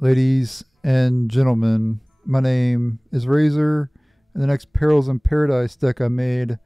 ladies and gentlemen. My name is Razor, and the next Perils in Paradise deck I made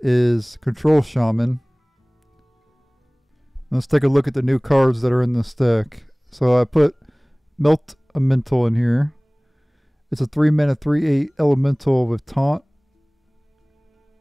is Control Shaman. Let's take a look at the new cards that are in this deck. So I put Melt a Mental in here. It's a 3 mana 3 8 elemental with taunt.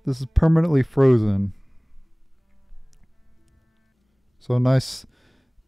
This is permanently frozen. So a nice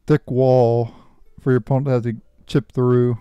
thick wall for your opponent to have to chip through.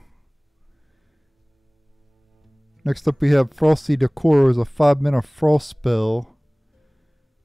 Next up we have Frosty Decor is a 5 mana frost spell.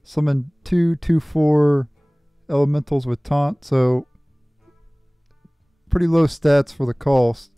Summon two two four elementals with taunt, so pretty low stats for the cost.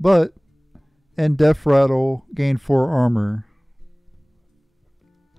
But and Death Rattle gain 4 armor.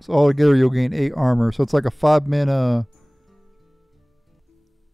So altogether you'll gain 8 armor. So it's like a 5 mana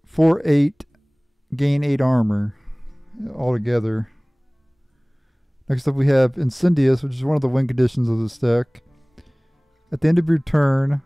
4 8 gain 8 armor altogether. Next up we have Incindius, which is one of the win conditions of this deck. At the end of your turn,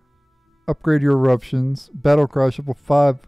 upgrade your eruptions. Battle Cry shuffle 5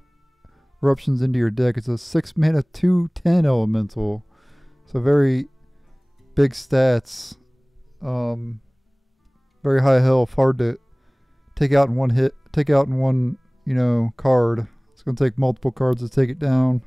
eruptions into your deck. It's a 6 mana two ten elemental. So very big stats. Um, very high health, hard to take out in one hit, take out in one, you know, card. It's going to take multiple cards to take it down.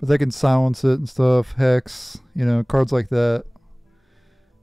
But they can silence it and stuff, hex, you know, cards like that.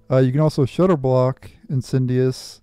Uh, you can also shutter block Incindius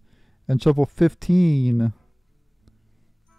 and shuffle 15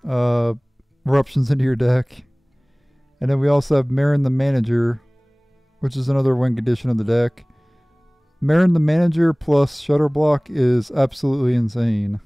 uh, eruptions into your deck. And then we also have Marin the Manager, which is another win condition of the deck. Marin the Manager plus Shudderblock is absolutely insane.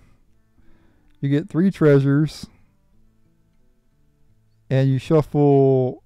You get three treasures, and you shuffle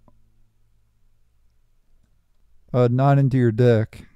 uh, nine into your deck,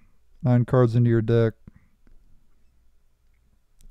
nine cards into your deck.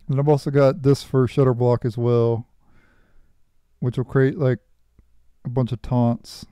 And I've also got this for Shudderblock as well, which will create like a bunch of taunts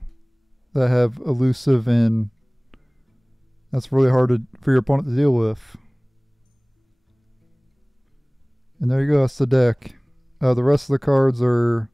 that have elusive and that's really hard to, for your opponent to deal with. And there you go, that's the deck. Uh, the rest of the cards are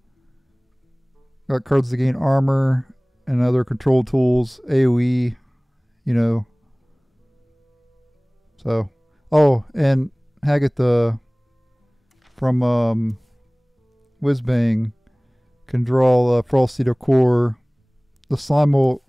got cards to gain armor and other control tools, AoE, you know. So, oh, and Hagatha from um, Whizbang can draw uh, Frosty Decor. The slime will,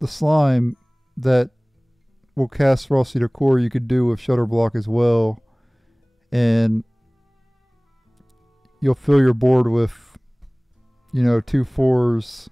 the slime that will cast Frosty Decor you could do with Shudderblock as well. And you'll fill your board with, you know, two fours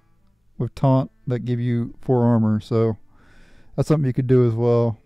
with taunt that give you four armor. So that's something you could do as well.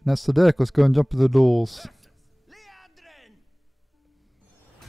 And that's the deck. Let's go and jump to the duels.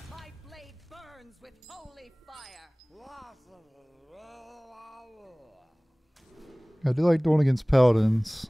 My blade burns with holy fire. I do like dueling against paladins.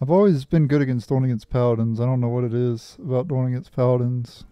I've always been good against dueling against paladins. I don't know what it is about dueling against paladins.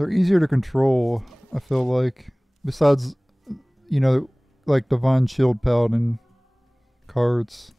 They're easier to control, I feel like. Besides, you know, like Divine Shield Paladin cards.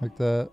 Like that.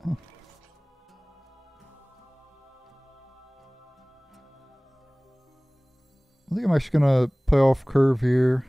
I think I'm actually going to play off curve here.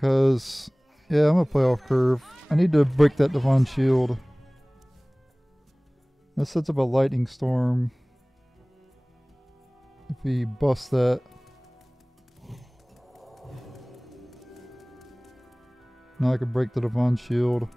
Because, yeah, I'm going to play off curve. I need to break that Divine Shield. That sets up a lightning storm. If he busts that. Now I can break the Divine Shield.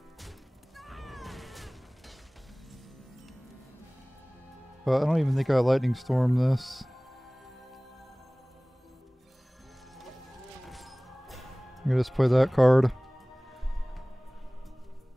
But I don't even think I lightning storm this. I'm just play that card.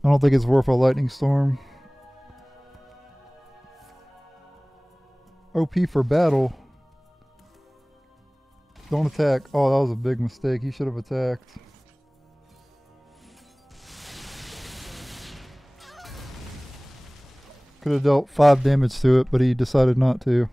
I don't think it's worth a lightning storm. OP for battle. Don't attack. Oh, that was a big mistake. He should have attacked. Could have dealt five damage to it, but he decided not to.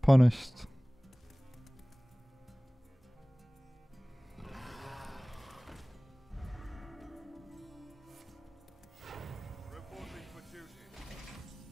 Punished.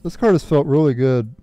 This card has felt really good.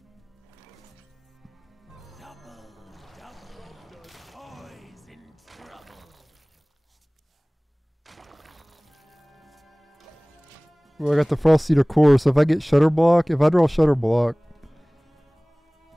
Well, I got the Frosty Decor, so if I get Shudderblock, if I draw Shudderblock,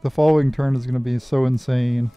the following turn is going to be so insane.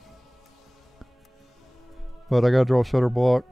But I gotta draw Shudderblock.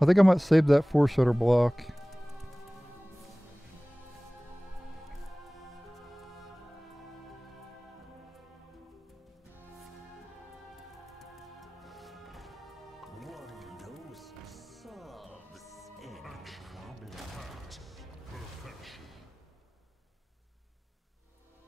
I think I might save that for Shudderblock.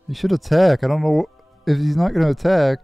He should attack. I don't know if he's not going to attack.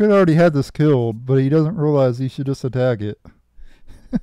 Could already had this killed, but he doesn't realize he should just attack it.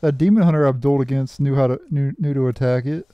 that demon hunter I've dueled against knew how to knew, knew to attack it.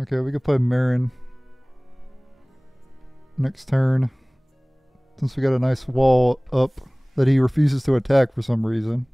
Okay, we could play Marin next turn. Since we got a nice wall up that he refuses to attack for some reason.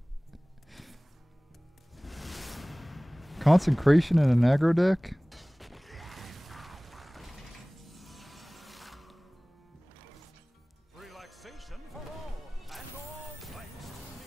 Consecration in an aggro deck? Relaxation for all, and all thanks to me.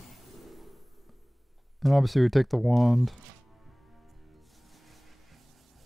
And obviously we take the wand.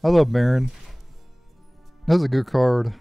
I love Baron. That's a good card.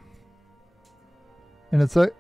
And it's like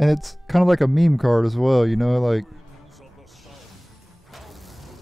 and it's kind of like a meme card as well, you know, like Winds of the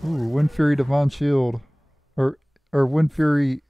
sun. ooh, Wind Fury Divine Shield or Wind Fury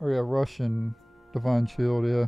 Oh yeah, Russian Divine Shield, yeah.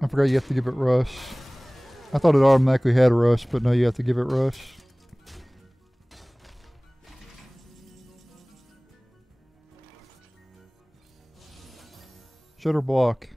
I forgot you have to give it rush. I thought it automatically had rush, but no, you have to give it rush. Shudderblock.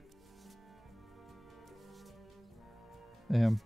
Damn.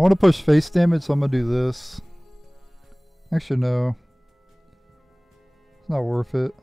I want to push face damage, so I'm going to do this. Actually, no. It's not worth it.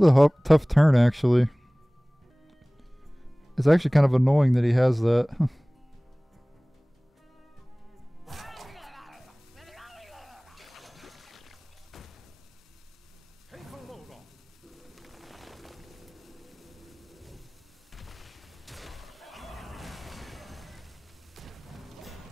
It's a tough turn, actually. It's actually kind of annoying that he has that.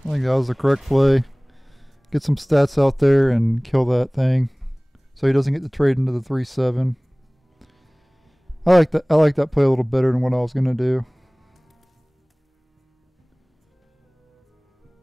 I think that was the correct play. Get some stats out there and kill that thing, so he doesn't get to trade into the three seven. I like that. I like that play a little better than what I was gonna do.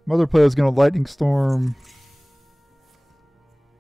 My other play was gonna lightning storm.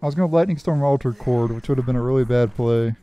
I was gonna lightning storm altered chord, which would have been a really bad play.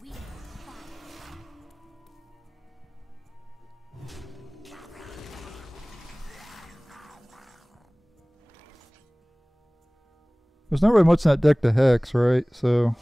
There's not really much in that deck to hex, right? So.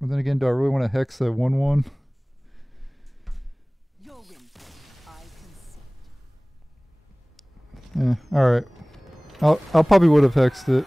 But then again, do I really want to hex a 1 1? Your whim. I concede. Yeah, alright. I'll, I probably would have hexed it.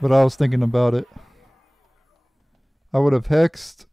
But I was thinking about it. I would have hexed,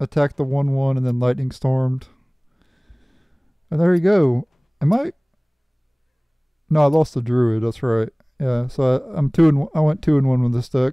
attacked the 1 1, and then lightning stormed. And there you go. Am I. No, I lost the druid, that's right. Yeah, so I, I'm two and I went two and one with this deck.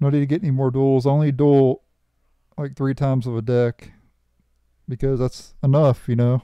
No need to get any more duels. I only duel like three times of a deck because that's enough, you know.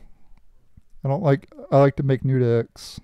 I don't like I like to make new decks.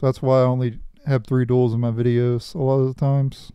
So that's why I only have three duels in my videos a lot of the times.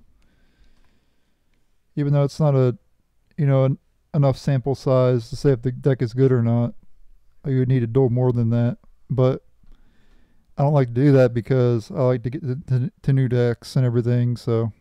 Even though it's not a you know en- enough sample size to say if the deck is good or not. You would need to duel more than that. But I don't like to do that because I like to get to, to, to new decks and everything. So,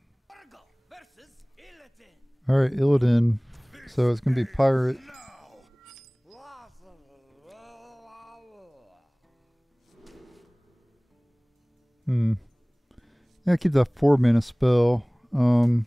all right, Illidan. So it's gonna be pirate. Hmm. Yeah, keep that four mana spell. Um.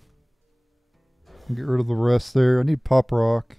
Get rid of the rest there. I need pop rock.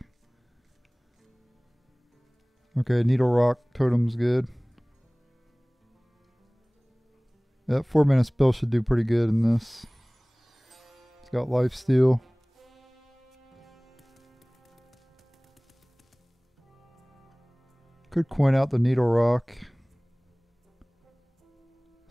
Okay, needlerock totem's good. That four minute spell should do pretty good in this. It's got life steal. Could coin out the needle rock.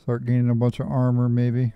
Start gaining a bunch of armor maybe.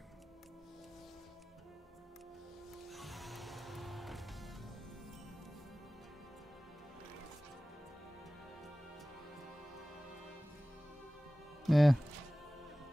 Yeah.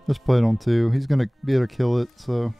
Just play it on two. He's gonna be able to kill it, so.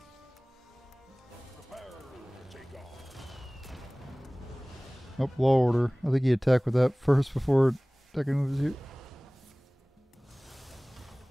Oh, law order. I think he attacked with that first before attacking with his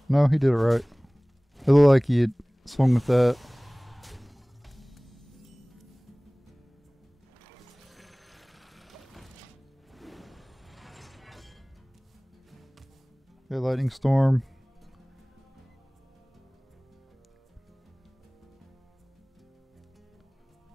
No, he did it right. It looked like he had swung with that. Okay, lightning storm.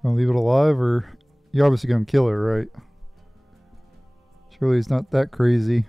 Gonna leave it alive, or you're obviously gonna kill it, right? Surely he's not that crazy.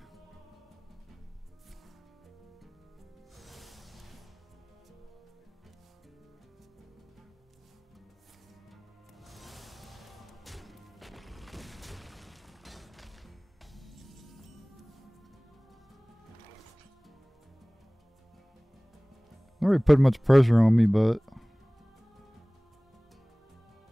Not really putting much pressure on me, but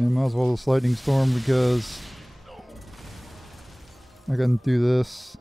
Might as well just lightning storm because I can do this.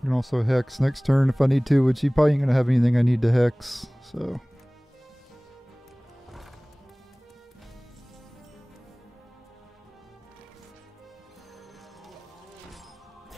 I can also hex next turn if I need to, which he probably ain't gonna have anything I need to hex, so.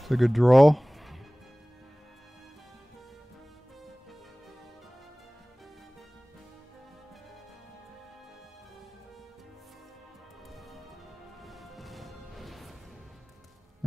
It's a good draw.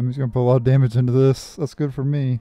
I'm just gonna put a lot of damage into this. That's good for me.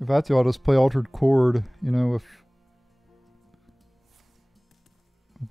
If I to, I'll just play Altered Chord, you know, if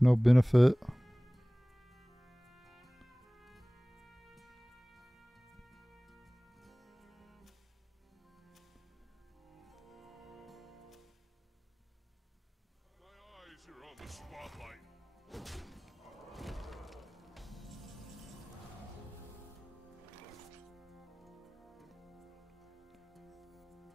no benefit.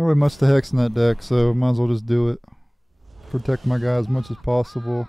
Really much to hex in that deck, so might as well just do it. Protect my guy as much as possible.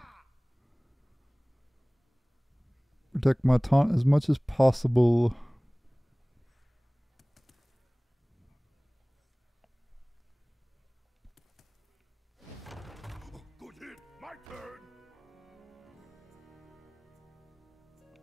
Protect my taunt as much as possible.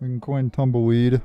We can coin Tumbleweed.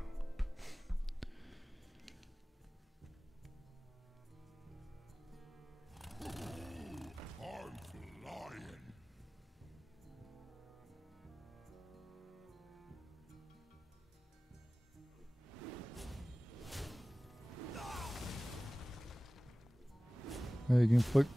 Inflict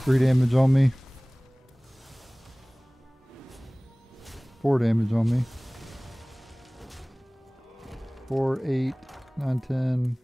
three damage on me. Four damage on me. Four, eight, 9, 10.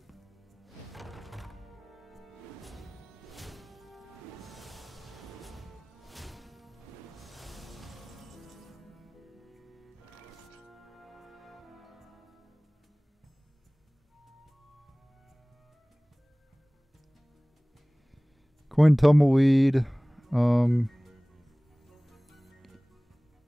Coin tumbleweed. Um,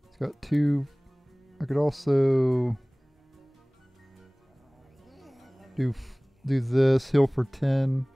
it's got two. I could also do do this heal for ten,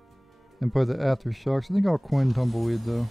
and play the aftershocks. I think I'll coin tumbleweed though.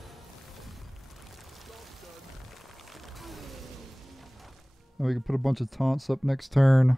And we can put a bunch of taunts up next turn.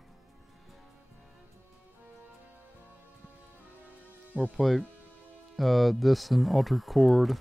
Or play uh, this and altered chord.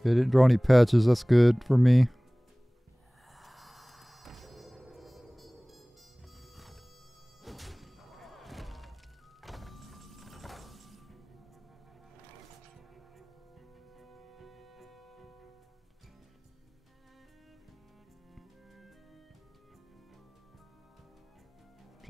Okay, didn't draw any patches. That's good for me.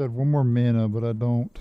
Have one more mana, but I don't.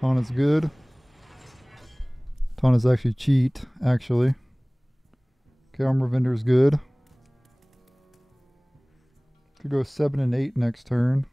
Taunt is good. Taunt is actually cheat, actually. Okay, Armor Vendor is good. Could go 7 and 8 next turn.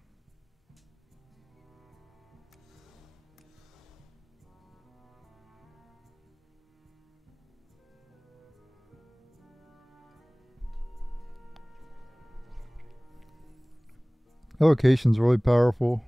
Evocation's really powerful.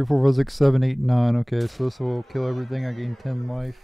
Three, four, five, six, seven, eight, nine. Okay, so this will kill everything. I gain ten life.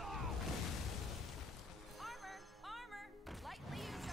Armor! Armor! Lightly used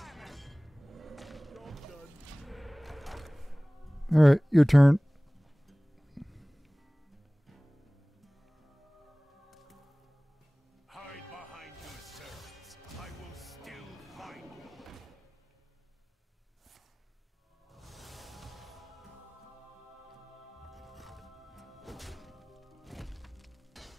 armor. All right, your turn.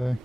Okay.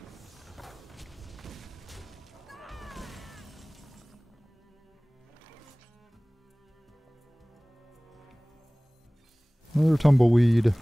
Another tumbleweed.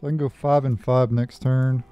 So I can go five and five next turn.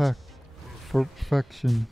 Pack perfection.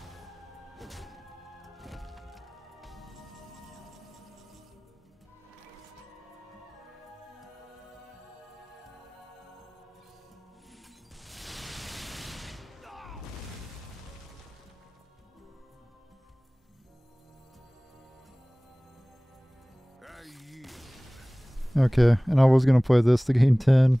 Okay, and I was gonna play this to gain 10.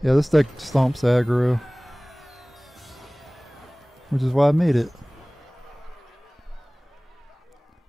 Yeah, this deck stomps aggro. Which is why I made it.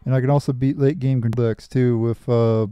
And I can also beat late game decks too with uh,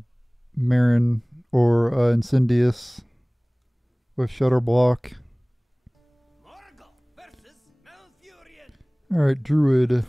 Marin or uh, Incindius with Shudderblock. Alright, Druid.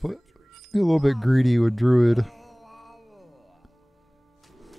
To a little bit greedy with Druid.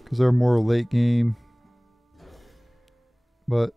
Because they're more late game. But.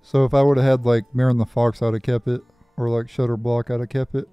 So if I would have had like Marin the Fox, I'd have kept it. Or like Shudderblock, I'd have kept it.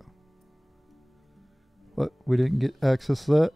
But we didn't get access to that.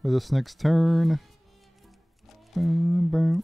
For this next turn. You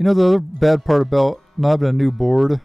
know the other bad part about not having a new board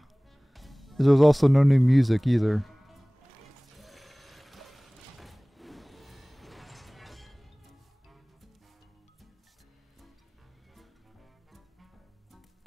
is there's also no new music either.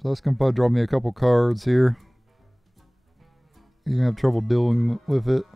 So that's gonna probably draw me a couple cards here. You're gonna have trouble dealing with it.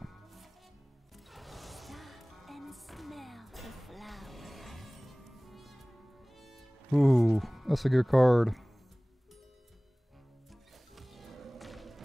Ooh, that's a good card.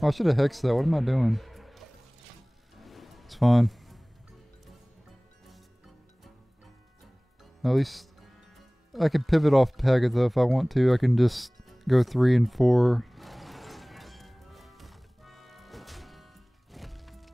Oh, I should have hexed that. What am I doing? It's fine. At least I can pivot off Paga though if I want to. I can just go three and four.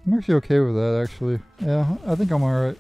I'm actually okay with that actually. Yeah, I think I'm alright.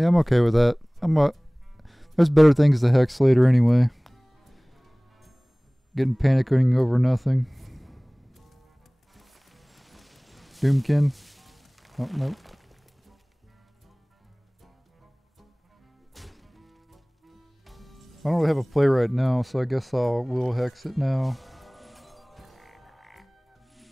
Yeah, I'm okay with that. I'm a, there's better things to hex later anyway. Getting panicking over nothing. Doomkin. Oh nope. I don't really have a play right now, so I guess I'll will hex it now.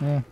Yeah.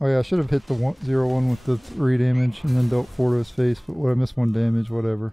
Oh yeah, I should have hit the one, zero one with the three damage and then dealt four to his face, but what I missed one damage, whatever.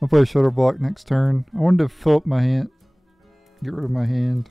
I'll play Shudderblock next turn. I wanted to fill up my hand. Get rid of my hand.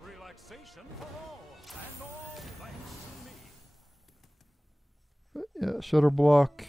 Relaxation for all, and all thanks to me. Yeah, Shudderblock.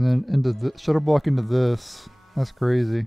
And then into the Shudderblock into this. That's crazy.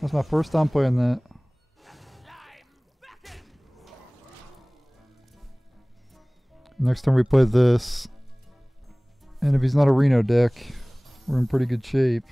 That's my first time playing that. Next time we play this. And if he's not a Reno deck, we're in pretty good shape.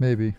Maybe.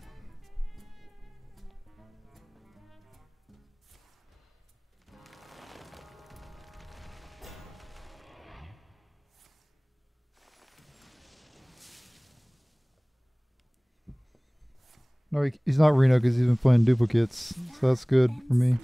No, he, he's not Reno because he's been playing duplicates. So that's good for me.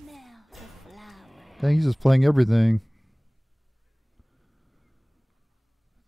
Dang, he's just playing everything.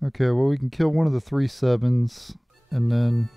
Okay, well we can kill one of the three sevens, and then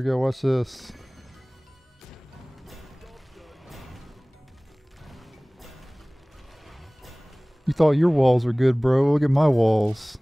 we go. Watch this. You thought your walls were good, bro. Look at my walls.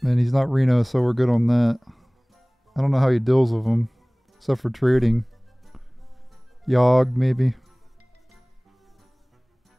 Man, he's not Reno, so we're good on that. I don't know how he deals with them, except for trading. Yogg, maybe.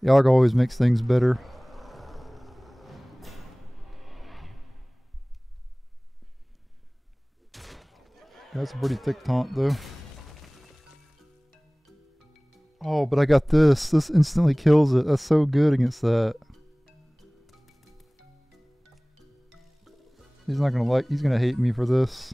Yogg always makes things better. That's a pretty thick taunt, though. Oh, but I got this. This instantly kills it. That's so good against that. He's not gonna like. He's gonna hate me for this.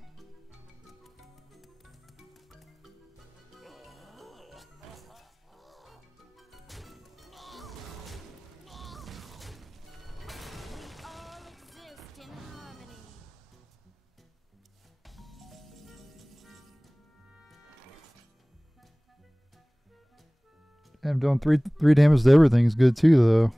And doing three three damage to everything is good too, though.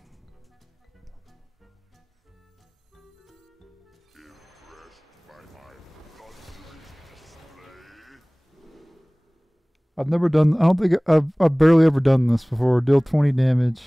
I've never done. I don't think I've I've barely ever done this before. Deal twenty damage.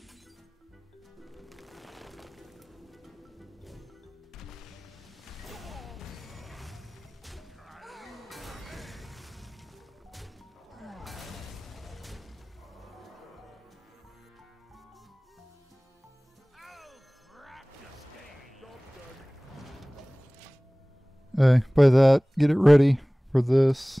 Hey, play that. Get it ready for this.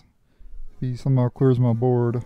If he somehow clears my board.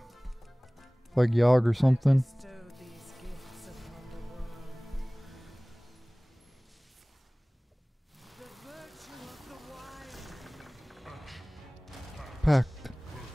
Like Yogg or something. Pact.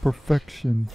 Perfection.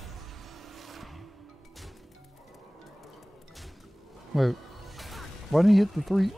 Wait. Why didn't he hit the three?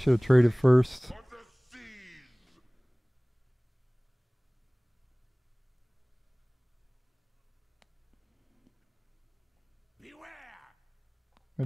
Should have traded first.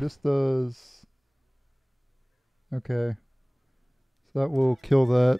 Just does. Okay. So that will kill that.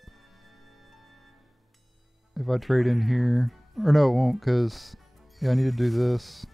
If I trade in here. Or no, it won't, because. Yeah, I need to do this.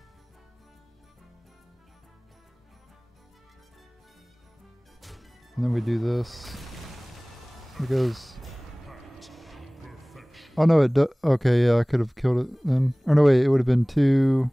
And then we do this. Because. Oh no, it do- Okay, yeah, I could have killed it then. Or no, wait, it would have been two.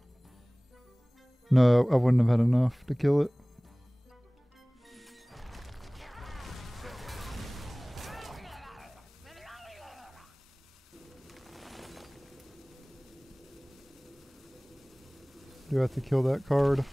No, I wouldn't have had enough to kill it. Do I have to kill that card?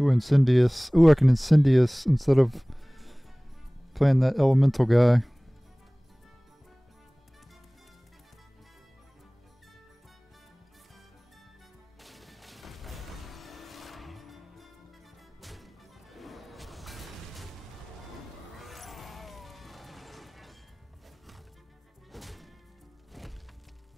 Ooh, Incindius. Ooh, I can Incindius instead of playing that Elemental guy.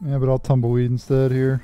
Yeah, but I'll tumbleweed instead here.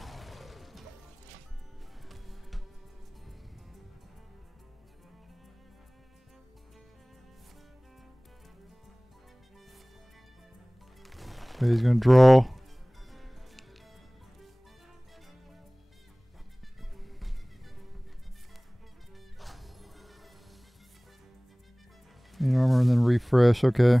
Okay.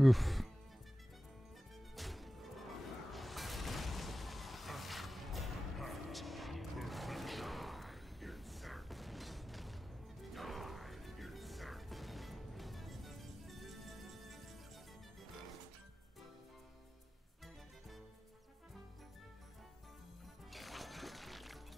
Oof.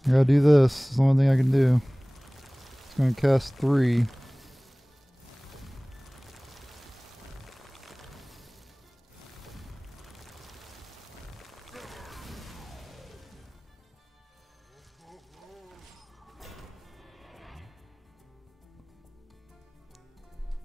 I gotta do this. It's the only thing I can do. It's gonna cast three.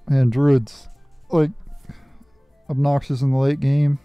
And druids, like, obnoxious in the late game.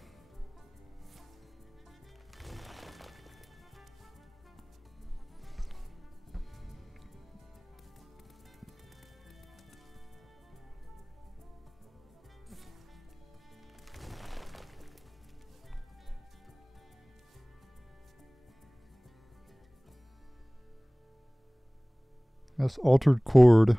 That's altered chord.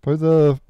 Play the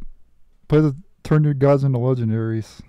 play the turn your gods into legendaries.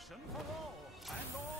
Relaxation for all, and all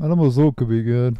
Madame Lazul could be good.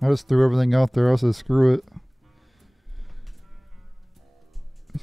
I just threw everything out there. I said, screw it.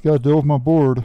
He's got to deal with my board.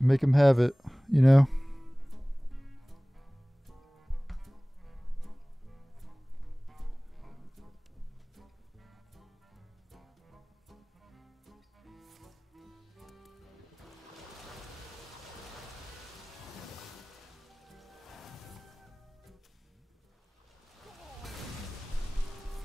Make him have it, you know?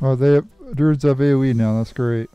Oh, they have, druids have AoE now. That's great.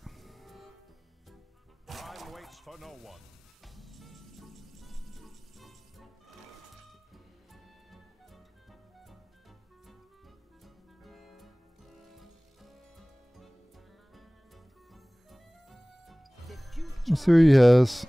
Let's he has.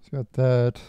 He's got that.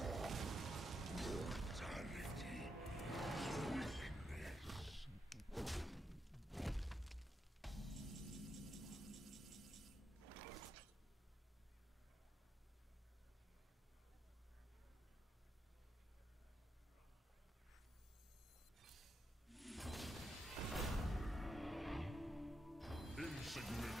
Almost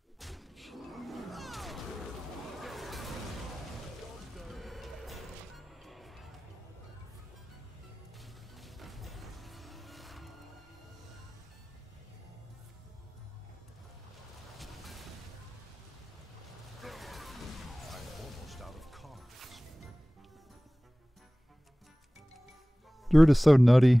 Druid is so nutty.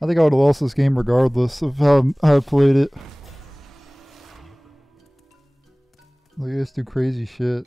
I think I would have lost this game regardless of how, I played it. Like, I just do crazy shit.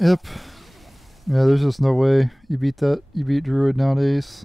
Yep. Yeah, there's just no way you beat that. You beat Druid nowadays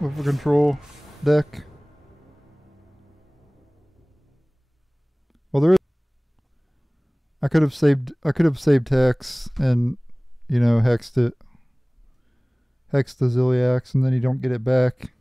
with a control deck. Well, there is. I could have saved. I could have saved Hex and, you know, hexed it. Hexed the Zilliax, and then you don't get it back.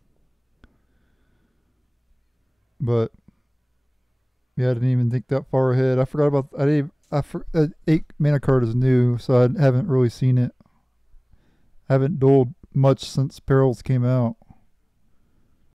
But yeah, I didn't even think that far ahead. I forgot about. I didn't. I for, uh, eight mana card is new, so I haven't really seen it. I haven't dueled much since Perils came out.